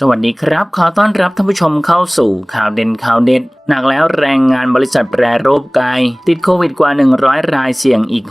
สวัสดีครับ ขอต้อนรับท่านผู้ชมเข้าสู่ข่าวเด่นข่าวเด็ด หนักแล้วแรงงานบริษัทแปรรูปกายติดโควิดกว่า 100 รายเสี่ยงอีก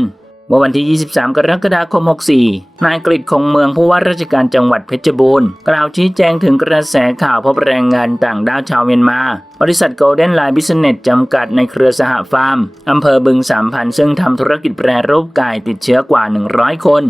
6,000 เมื่อวันที่ 23 กรกฎาคม 64 นายกฤษคงเมืองผู้ว่าราชการจังหวัดเพชรบูรณ์ กล่าวชี้แจงถึงกระแสข่าวพบแรงงานต่างด้าวชาวเมียนมา บริษัท Golden Line Business จำกัดในเครือสหฟาร์มอำเภอบึงสามพันซึ่งทำธุรกิจแปรรูปไกายติดเชื้อกว่า 100 คน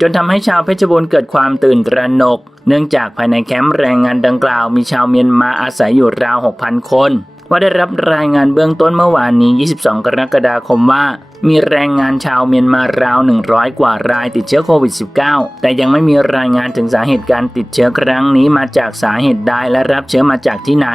จนทำให้ชาวเพชรบูรณ์เกิดความตื่นตระหนก เนื่องจากภายในแคมป์แรงงานดังกล่าวมีชาวเมียนมาอาศัยอยู่ราว 6,000 คน ว่าได้รับรายงานเบื้องต้นเมื่อวานนี้ 22 กรกฎาคมว่า มีแรงงานชาวเมียนมาราว 100 กว่ารายติดเชื้อโควิด -19 แต่ยังไม่มีรายงานถึงสาเหตุการติดเชื้อครั้งนี้มาจากสาเหตุใดและรับเชื้อมาจากที่ไหน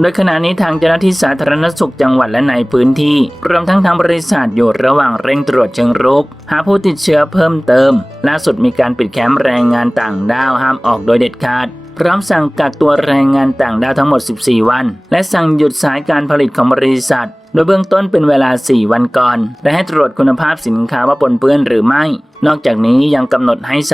โดยขณะนี้ทางเจ้าหน้าที่สาธารณสุขจังหวัดและในพื้นที่ รวมทั้งทางบริษัทอยู่ระหว่างเร่งตรวจเชิงรุก หาผู้ติดเชื้อเพิ่มเติม ล่าสุดมีการปิดแคมป์แรงงานต่างด้าวห้ามออกโดยเด็ดขาดพร้อมสั่งกักตัวแรงงานต่างด้าวทั้งหมด 14 วัน และสั่งหยุดสายการผลิตของบริษัท โดยเบื้องต้นเป็นเวลา 4 วันก่อน และให้ตรวจคุณภาพสินค้าว่าปนเปื้อนหรือไม่ นอกจากนี้ยังกำหนดให้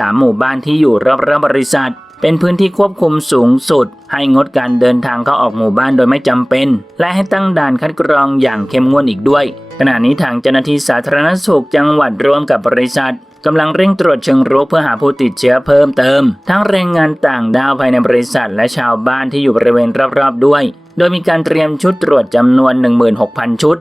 3 หมู่บ้านที่อยู่รอบๆบริษัท เป็นพื้นที่ควบคุมสูงสุด ให้งดการเดินทางเข้าออกหมู่บ้านโดยไม่จำเป็น และให้ตั้งด่านคัดกรองอย่างเข้มงวดอีกด้วย ขณะนี้ทางเจ้าหน้าที่สาธารณสุขจังหวัดร่วมกับบริษัทกำลังเร่งตรวจเชิงรุกเพื่อหาผู้ติดเชื้อเพิ่มเติม ทั้งแรงงานต่างด้าวภายในบริษัท และชาวบ้านที่อยู่บริเวณรอบๆด้วย โดยมีการเตรียมชุดตรวจจำนวน 16,000 ชุด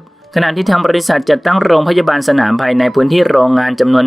ขณะที่ทางบริษัทจะตั้งโรงพยาบาลสนามภายในพื้นที่โรงงานจำนวน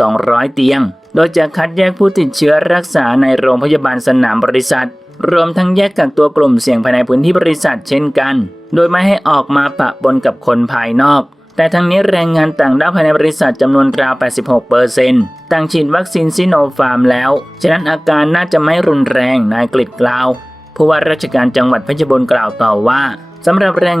1,200 เตียง โดยจะคัดแยกผู้ติดเชื้อรักษาในโรงพยาบาลสนามบริษัท รวมทั้งแยกกักตัวกลุ่มเสี่ยงภายในพื้นที่บริษัทเช่นกัน โดยไม่ให้ออกมาปะปนกับคนภายนอก แต่ทั้งนี้แรงงานต่างด้าวภายในบริษัทจำนวนราว 86เปอร์เซ็นต์ต่างฉีดวัคซีนซิโนฟาร์มแล้ว ฉะนั้นอาการน่าจะไม่รุนแรงนายกฤษกล่าวผู้ว่าราชการจังหวัดเพชรบูรณ์กล่าวต่อว่า สำหรับแรง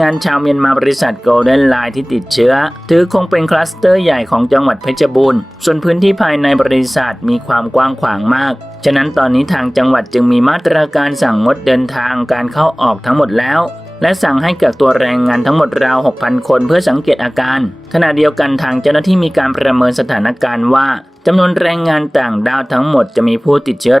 งานชาวเมียนมาบริษัท Golden Line ที่ติดเชื้อ ถือคงเป็นคลัสเตอร์ใหญ่ของจังหวัดเพชรบูรณ์ ส่วนพื้นที่ภายในบริษัทมีความกว้างขวางมาก ฉะนั้นตอนนี้ทางจังหวัดจึงมีมาตรการสั่งงดเดินทางการเข้าออกทั้งหมดแล้ว และสั่งให้กักตัวแรงงานทั้งหมดราว 6,000 คนเพื่อสังเกตอาการ ขณะเดียวกันทางเจ้าหน้าที่มีการประเมินสถานการณ์ว่าจำนวนแรงงานต่างด้าวทั้งหมดจะมีผู้ติดเชื้อ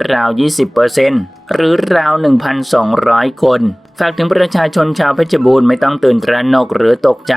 ราว 20%หรือราว 1,200 คนฝากถึงประชาชนชาวเพชรบูรณ์ไม่ต้องตื่นตระหนกหรือตกใจ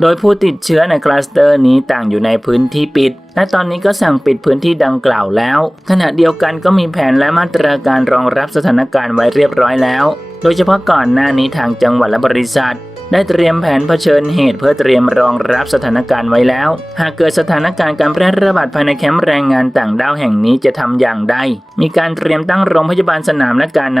โดยผู้ติดเชื้อในคลัสเตอร์นี้ต่างอยู่ในพื้นที่ปิด และตอนนี้ก็สั่งปิดพื้นที่ดังกล่าวแล้ว ขณะเดียวกันก็มีแผนและมาตรการรองรับสถานการณ์ไว้เรียบร้อยแล้ว โดยเฉพาะก่อนหน้านี้ทางจังหวัดและบริษัทได้เตรียมแผนเผชิญเหตุเพื่อเตรียมรองรับสถานการณ์ไว้แล้ว หากเกิดสถานการณ์การแพร่ระบาดภายในแคมป์แรงงานต่างด้าวแห่งนี้จะทำอย่างใด มีการเตรียมตั้งโรงพยาบาลสนามและการน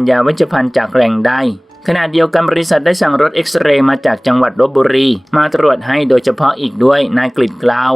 ำยาเวชภัณฑ์จากแหล่งใด ขณะเดียวกันบริษัทได้สั่งรถเอ็กซเรย์มาจากจังหวัดลบบุรี มาตรวจให้โดยเฉพาะอีกด้วยนายกฤษกล่าว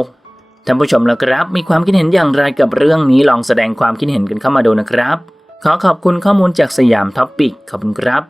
ท่านผู้ชมแล้วครับ มีความคิดเห็นอย่างไรกับเรื่องนี้ลองแสดงความคิดเห็นกันเข้ามาดูนะครับ ขอขอบคุณข้อมูลจากสยามท็อปปิกขอบคุณครับ